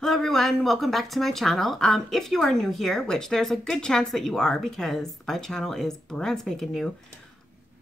Hello everyone, welcome back to my channel. Um, if you are new here, which there's a good chance that you are because my channel is brand spanking new,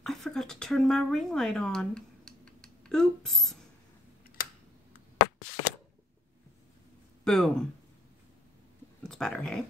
I forgot to turn my ring light on. Oops. Boom. It's better, hey?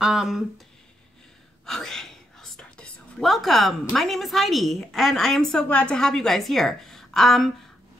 Um, okay, I'll start this over. Welcome, my name is Heidi and I am so glad to have you guys here. Um,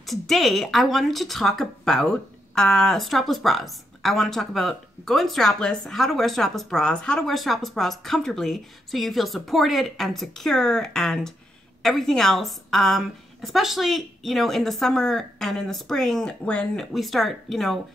today I wanted to talk about uh, strapless bras. I want to talk about going strapless, how to wear strapless bras, how to wear strapless bras comfortably so you feel supported and secure and everything else. Um, especially, you know, in the summer and in the spring when we start, you know,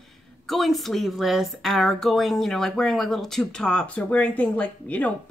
going sleeveless or going, you know, like wearing like little tube tops or wearing things like, you know,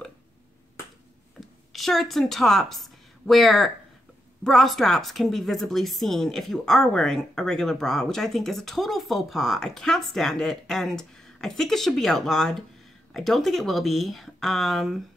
shirts and tops where Bra straps can be visibly seen if you are wearing a regular bra, which I think is a total faux pas. I can't stand it, and I think it should be outlawed. I don't think it will be. Um,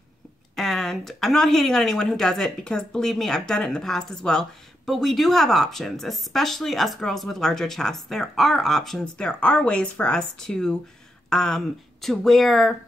and I'm not hating on anyone who does it because believe me, I've done it in the past as well. But we do have options, especially us girls with larger chests. There are options. There are ways for us to um, to wear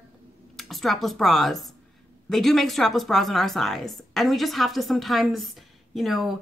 strapless bras. They do make strapless bras in our size, and we just have to sometimes you know,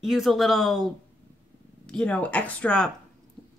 use a little, you know, extra,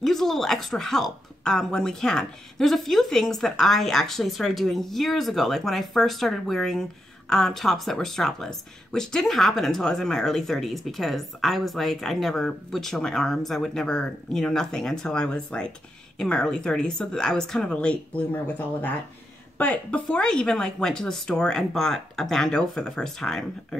use a little extra help um, when we can. There's a few things that I actually started doing years ago, like when I first started wearing um, tops that were strapless, which didn't happen until I was in my early 30s because I was like, I never would show my arms. I would never, you know, nothing until I was like in my early 30s. So I was kind of a late bloomer with all of that. But before I even like went to the store and bought a bandeau for the first time or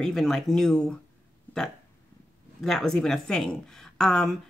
even like knew that that was even a thing. Um,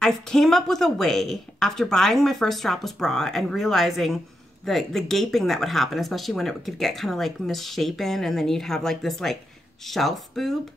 I came up with a way after buying my first strapless bra and realizing the the gaping that would happen, especially when it could get kind of like misshapen, and then you'd have like this like shelf boob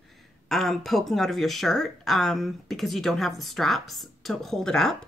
um, poking out of your shirt um, because you don't have the straps to hold it up.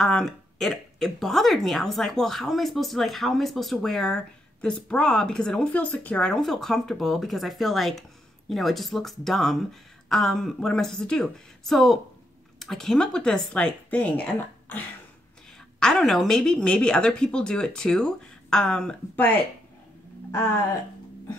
Um, it it bothered me. I was like, well, how am I supposed to like how am I supposed to wear this bra because I don't feel secure, I don't feel comfortable because I feel like you know it just looks dumb um, what am I supposed to do? So I came up with this like thing and I don't know, maybe, maybe other people do it too. Um, but, uh,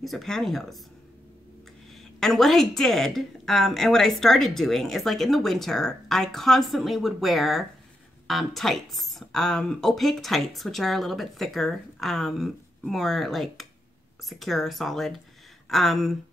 these are pantyhose. And what I did, um, and what I started doing is like in the winter, I constantly would wear um, tights, um, opaque tights, which are a little bit thicker, um, more like secure, solid. Um,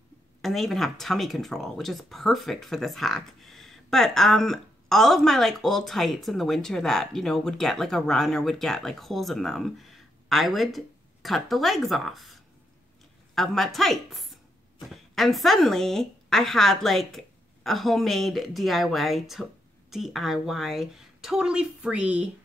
and they even have tummy control, which is perfect for this hack. But um, all of my like old tights in the winter that, you know, would get like a run or would get like holes in them, I would cut the legs off of my tights. And suddenly I had like a homemade DIY, to DIY, totally free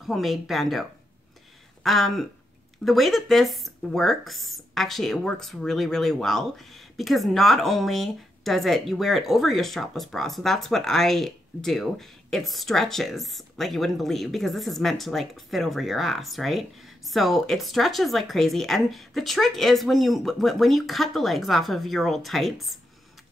homemade bandeau. Um, the way that this works, actually it works really, really well because not only does it, you wear it over your strapless bra. So that's what I do. It stretches like you wouldn't believe because this is meant to like fit over your ass, right? So it stretches like crazy. And the trick is when you, when you cut the legs off of your old tights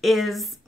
is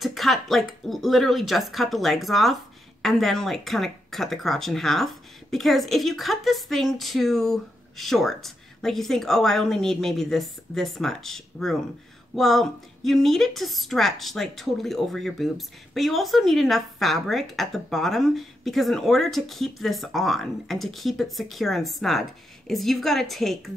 to cut like literally just cut the legs off and then like kind of cut the crotch in half. Because if you cut this thing too short, like you think, oh, I only need maybe this, this much room. Well, you need it to stretch like totally over your boobs, but you also need enough fabric at the bottom because in order to keep this on and to keep it secure and snug is you've got to take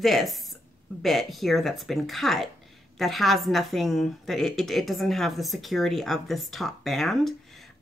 this bit here that's been cut that has nothing, that it, it, it doesn't have the security of this top band.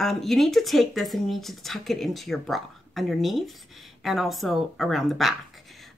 Um, you need to take this and you need to tuck it into your bra underneath and also around the back.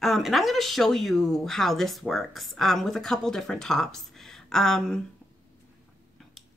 Um, and I'm going to show you how this works um, with a couple different tops. Um,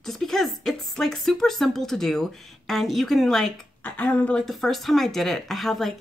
just because it's like super simple to do and you can like, I remember like the first time I did it, I had like,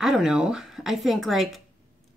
I don't know, I think like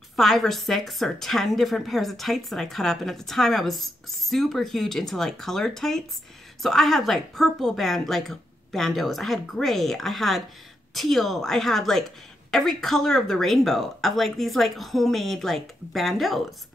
five or six or 10 different pairs of tights that I cut up. And at the time I was super huge into like colored tights. So I had like purple band, like bandeaus. I had gray, I had teal, I had like every color of the rainbow of like these like homemade like bandeaus.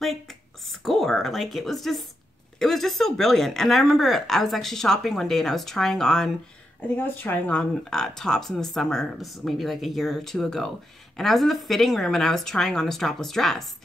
Like score. Like it was just, it was just so brilliant. And I remember I was actually shopping one day and I was trying on I think I was trying on uh, tops in the summer. This is maybe like a year or two ago. And I was in the fitting room and I was trying on a strapless dress.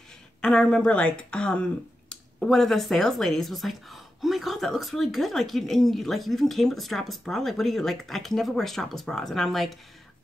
And I remember like um, one of the sales ladies was like, "Oh my god, that looks really good!" Like you and you, like you even came with a strapless bra. Like what are you like? I can never wear strapless bras. And I'm like,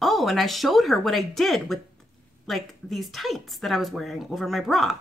"Oh!" And I showed her what I did with like these tights that I was wearing over my bra.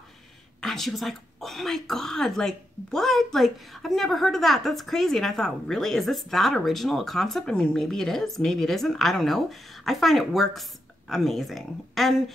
And she was like, oh my God, like what? Like I've never heard of that. That's crazy. And I thought, really? Is this that original a concept? I mean, maybe it is, maybe it isn't. I don't know. I find it works amazing. And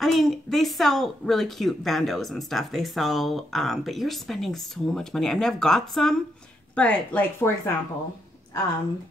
I mean, they sell really cute bandeaus and stuff. They sell, um, but you're spending so much money. I mean, I've never got some, but like, for example, um,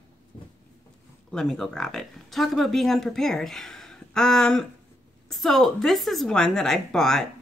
let me go grab it. Talk about being unprepared. Um, so this is one that I bought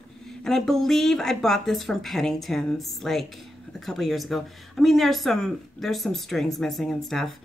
and I believe I bought this from Pennington's like a couple years ago. I mean, there's some there's some strings missing and stuff,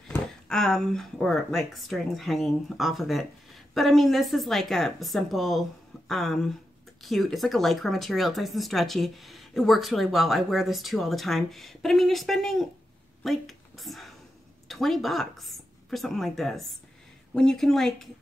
um, or like strings hanging off of it. But I mean, this is like a simple, um, cute. It's like a lycra material. It's nice and stretchy. It works really well. I wear this too all the time. But I mean, you're spending like 20 bucks for something like this when you can like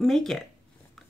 make it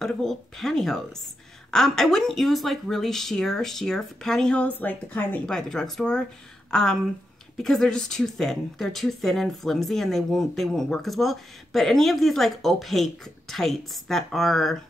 out of old pantyhose. Um, I wouldn't use like really sheer, sheer pantyhose, like the kind that you buy at the drugstore, um, because they're just too thin. They're too thin and flimsy and they won't, they won't work as well. But any of these like opaque tights that are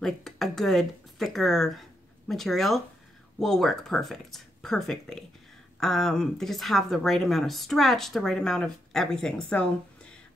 like a good thicker material will work perfect, perfectly. Um, they just have the right amount of stretch, the right amount of everything. So,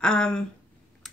um,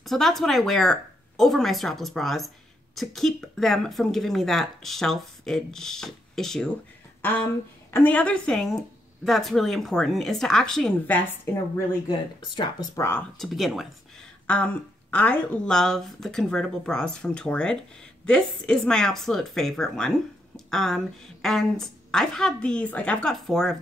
so that's what I wear over my strapless bras to keep them from giving me that shelf edge issue. Um, and the other thing that's really important is to actually invest in a really good strapless bra to begin with. Um, I love the convertible bras from Torrid. This is my absolute favorite one. Um, and I've had these, like I've got four of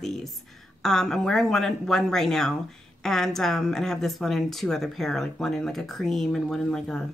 these. Um, I'm wearing one, one right now. And, um, and I have this one and two other pair, like one in like a cream and one in like a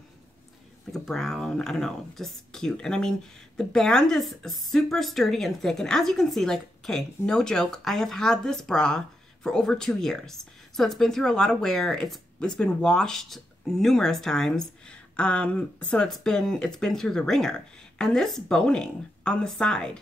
like a brown, I don't know, just cute. And I mean, the band is super sturdy and thick. And as you can see, like, okay, no joke, I have had this bra for over two years. So it's been through a lot of wear. It's it's been washed numerous times. Um, so it's been it's been through the wringer. And this boning on the side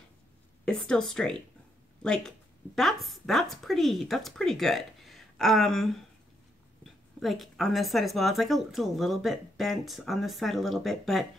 is still straight. Like that's that's pretty that's pretty good. Um, like on this side as well. It's like a, it's a little bit bent on this side a little bit, but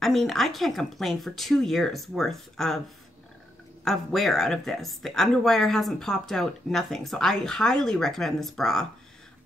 I mean, I can't complain for two years worth of of wear out of this. The underwire hasn't popped out, nothing. So I highly recommend this bra.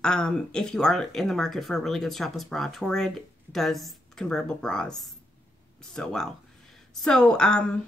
Um, if you are in the market for a really good strapless bra, Torrid does convertible bras so well. So, um,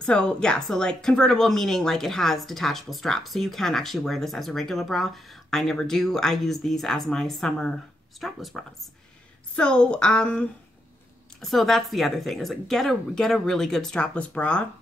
so yeah, so like convertible meaning like it has detachable straps. So you can actually wear this as a regular bra. I never do. I use these as my summer strapless bras. So, um, so that's the other thing is get a get a really good strapless bra.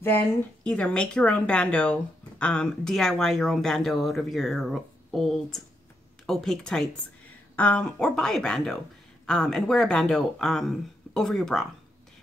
Then either make your own bandeau, um, DIY your own bandeau out of your old opaque tights, um, or buy a bandeau um, and wear a bandeau um, over your bra.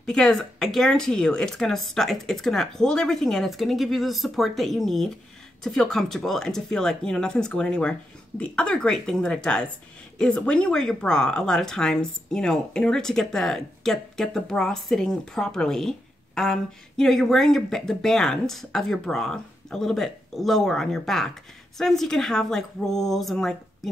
Because I guarantee you, it's gonna stop. It's gonna hold everything in. It's gonna give you the support that you need to feel comfortable and to feel like, you know, nothing's going anywhere. The other great thing that it does is when you wear your bra, a lot of times, you know, in order to get the get get the bra sitting properly, um, you know, you're wearing your the band of your bra a little bit lower on your back. Sometimes you can have like rolls and like, you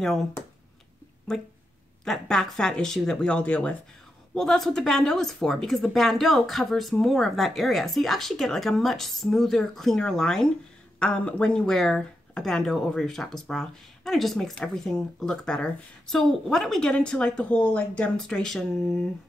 know, like that back fat issue that we all deal with. Well, that's what the bandeau is for because the bandeau covers more of that area. So you actually get like a much smoother, cleaner line um, when you wear a bandeau over your strapless bra and it just makes everything look better. So why don't we get into like the whole like demonstration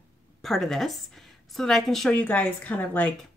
part of this so that I can show you guys kind of like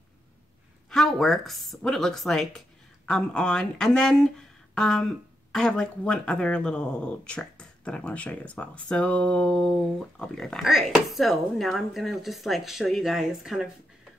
how it works, what it looks like um, on, and then um, I have like one other little trick that I want to show you as well. So I'll be right back. All right, so now I'm gonna just like show you guys kind of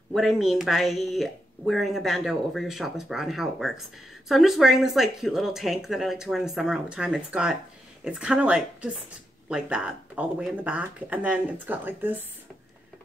what I mean by wearing a bandeau over your strapless bra and how it works. So I'm just wearing this like cute little tank that I like to wear in the summer all the time. It's got, it's kind of like just like that all the way in the back. And then it's got like this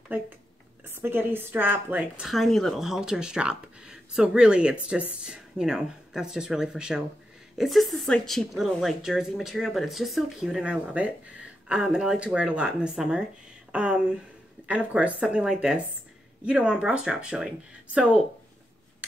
like spaghetti strap, like tiny little halter strap. So really it's just, you know, that's just really for show. It's just this like cheap little like jersey material, but it's just so cute and I love it. Um, and I like to wear it a lot in the summer. Um, and of course, something like this, you don't want bra straps showing. So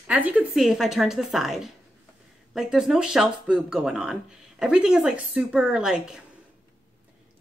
as you can see, if I turn to the side, like there's no shelf boob going on. Everything is like super like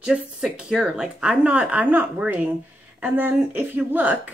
just secure. Like I'm not, I'm not worrying. And then if you look,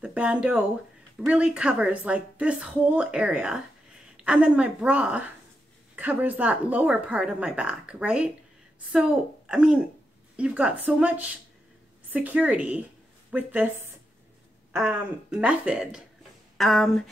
the bandeau really covers like this whole area. And then my bra covers that lower part of my back, right? So, I mean, you've got so much security with this um, method. Um,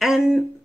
and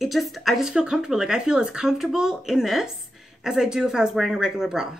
it just, I just feel comfortable. Like I feel as comfortable in this as I do if I was wearing a regular bra.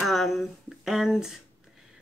Um, and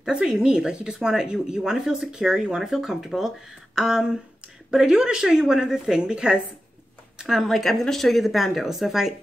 that's what you need. Like you just want to, you, you want to feel secure. You want to feel comfortable. Um, but I do want to show you one other thing because um, like I'm going to show you the bandeau. So if I,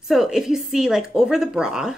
so if you see like over the bra,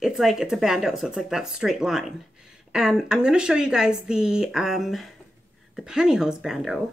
it's like, it's a bandeau. So it's like that straight line. And I'm going to show you guys the, um, the pantyhose bandeau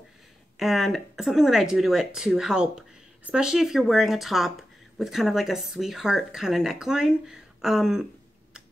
and something that I do to it to help, especially if you're wearing a top with kind of like a sweetheart kind of neckline, um,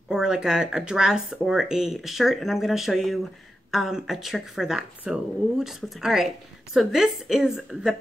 or like a, a dress or a shirt. And I'm going to show you um, a trick for that. So just one second. All right. So this is the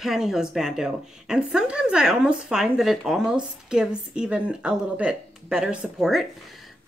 pantyhose bandeau. And sometimes I almost find that it almost gives even a little bit better support.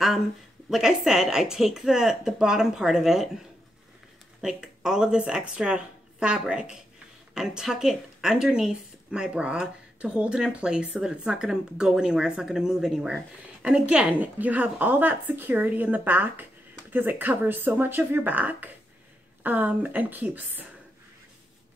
Um, like I said, I take the, the bottom part of it, like all of this extra fabric, and tuck it underneath my bra to hold it in place so that it's not going to go anywhere. It's not going to move anywhere. And again, you have all that security in the back because it covers so much of your back um, and keeps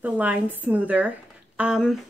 the line smoother. Um,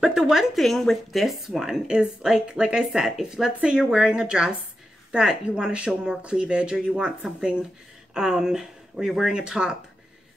but the one thing with this one is like, like I said, if let's say you're wearing a dress that you want to show more cleavage or you want something, um, or you're wearing a top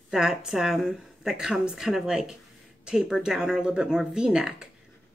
that, um, that comes kind of like tapered down or a little bit more v-neck,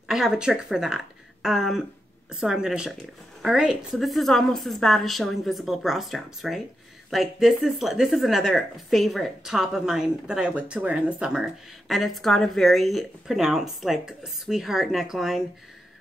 I have a trick for that. Um, so I'm going to show you. All right, so this is almost as bad as showing visible bra straps, right? Like this is this is another favorite top of mine that I like to wear in the summer. And it's got a very pronounced like sweetheart neckline.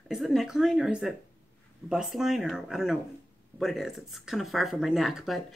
Is it neckline or is it bust line or I don't know what it is. It's kind of far from my neck, but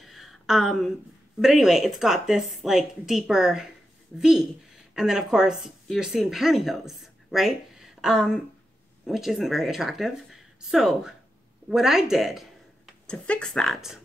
um but anyway, it's got this like deeper V. And then of course you're seeing pantyhose, right? Um which isn't very attractive. So what I did to fix that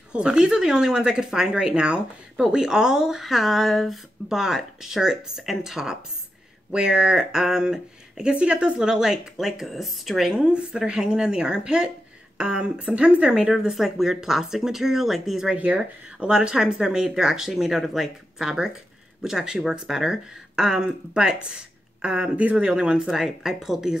Hold so on. these are the only ones I could find right now, but we all have bought shirts and tops where um, I guess you get those little like like strings that are hanging in the armpit. Um, sometimes they're made out of this like weird plastic material like these right here. A lot of times they're made, they're actually made out of like fabric, which actually works better. Um, but um, these were the only ones that I, I pulled these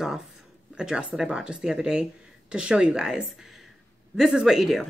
off a dress that I bought just the other day to show you guys. This is what you do.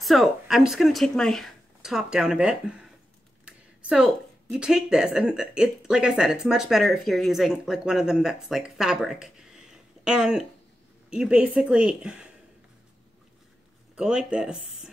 So I'm just going to take my top down a bit. So you take this and it, like I said, it's much better if you're using like one of them that's like fabric. And you basically go like this.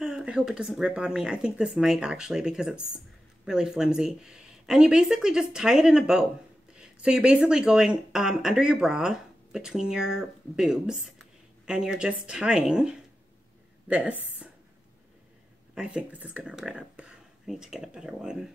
Uh, I hope it doesn't rip on me. I think this might actually because it's really flimsy. And you basically just tie it in a bow. So you're basically going um, under your bra between your boobs and you're just tying this. I think this is to rip. I need to get a better one.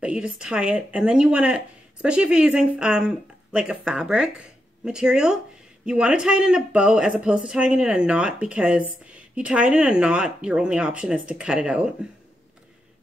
But you just tie it, and then you want to, especially if you're using um, like a fabric material, you want to tie it in a bow as opposed to tying it in a knot because if you tie it in a knot, your only option is to cut it out.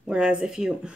Whereas if you,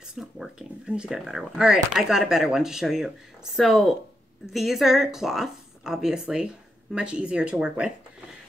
it's not working. I need to get a better one. All right, I got a better one to show you. So these are cloth, obviously, much easier to work with.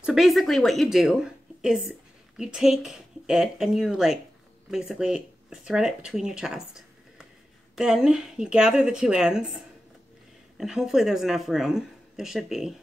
So basically what you do is you take it and you like basically thread it between your chest. Then you gather the two ends and hopefully there's enough room. There should be.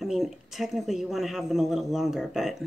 I mean, technically you want to have them a little longer, but...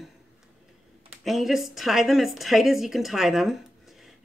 And you just tie them as tight as you can tie them.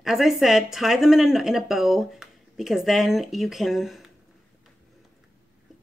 As I said, tie them in a, in a bow because then you can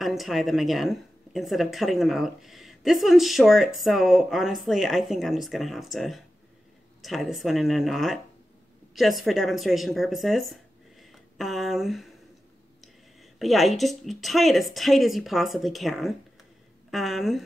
untie them again instead of cutting them out. This one's short, so honestly, I think I'm just going to have to tie this one in a knot just for demonstration purposes. Um, but yeah, you just you tie it as tight as you possibly can. Um,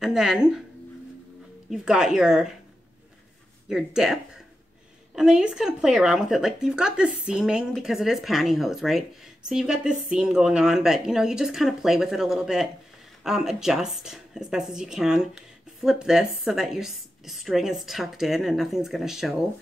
and then you've got your your dip. And then you just kind of play around with it. Like you've got this seaming because it is pantyhose, right? So you've got this seam going on, but you know, you just kind of play with it a little bit. Um, adjust as best as you can. Flip this so that your string is tucked in and nothing's going to show.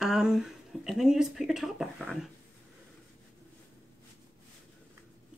Um, and then you just put your top back on.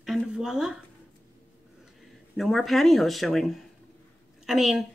And voila. No more pantyhose showing. I mean,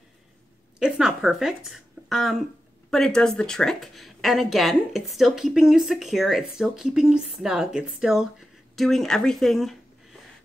it's not perfect, um, but it does the trick. And again, it's still keeping you secure. It's still keeping you snug. It's still doing everything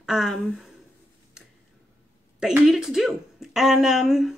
um, that you needed to do. And, um,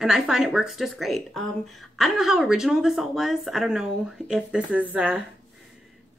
and I find it works just great. Um, I don't know how original this all was. I don't know if this is uh,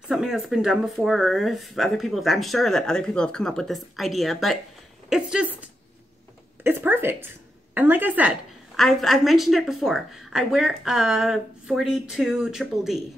something that's been done before or if other people, have, I'm sure that other people have come up with this idea, but it's just, it's perfect. And like I said, I've, I've mentioned it before. I wear a 42 triple D.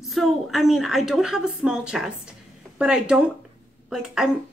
So, I mean, I don't have a small chest, but I don't, like, I'm,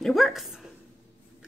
it works.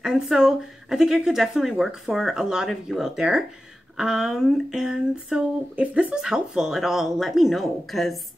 And so I think it could definitely work for a lot of you out there. Um, and so if this was helpful at all, let me know because,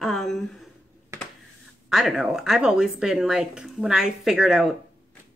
um, I don't know. I've always been like, when I figured out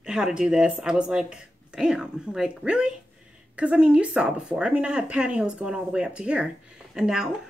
how to do this, I was like, damn, like really? Because I mean, you saw before. I mean, I had pantyhose going all the way up to here. And now,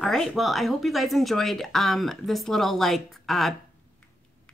perfect. All right. Well, I hope you guys enjoyed um, this little like uh,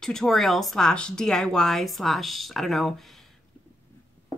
tutorial slash DIY slash, I don't know,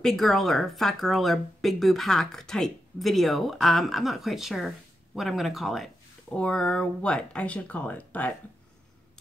big girl or fat girl or big boob hack type video. Um, I'm not quite sure what I'm going to call it or what I should call it, but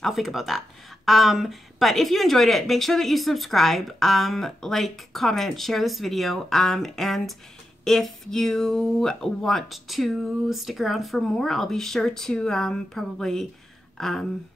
I'll think about that. Um, but if you enjoyed it, make sure that you subscribe, um, like, comment, share this video, um, and if you want to stick around for more, I'll be sure to um, probably um,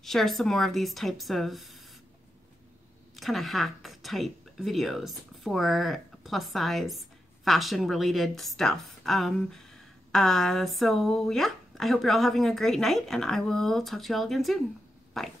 share some more of these types of kind of hack type videos for plus size fashion related stuff. Um, uh, so yeah, I hope you're all having a great night and I will talk to you all again soon. Bye.